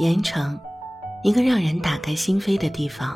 盐城，一个让人打开心扉的地方。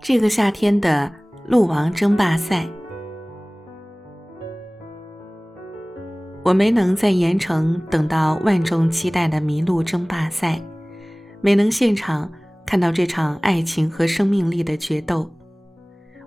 这个夏天的鹿王争霸赛，我没能在盐城等到万众期待的麋鹿争霸赛，没能现场看到这场爱情和生命力的决斗。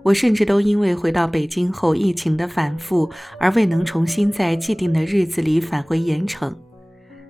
我甚至都因为回到北京后疫情的反复，而未能重新在既定的日子里返回盐城。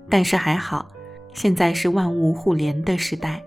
但是还好。现在是万物互联的时代，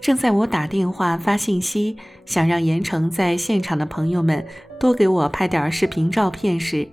正在我打电话发信息，想让盐城在现场的朋友们多给我拍点视频照片时，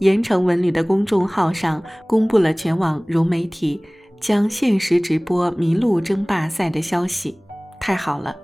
盐城文旅的公众号上公布了全网融媒体将限时直播麋鹿争霸赛的消息。太好了，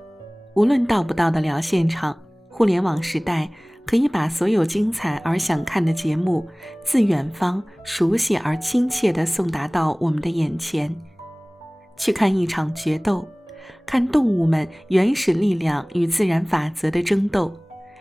无论到不到得了现场，互联网时代可以把所有精彩而想看的节目，自远方熟悉而亲切地送达到我们的眼前。去看一场决斗，看动物们原始力量与自然法则的争斗，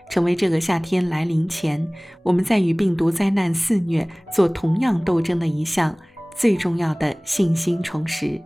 成为这个夏天来临前我们在与病毒灾难肆虐做同样斗争的一项最重要的信心重拾。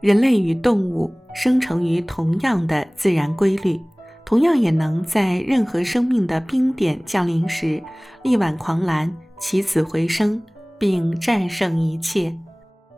人类与动物生成于同样的自然规律，同样也能在任何生命的冰点降临时力挽狂澜，起死回生，并战胜一切。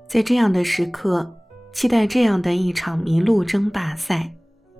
在这样的时刻。期待这样的一场麋鹿争霸赛，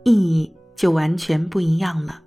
意义就完全不一样了。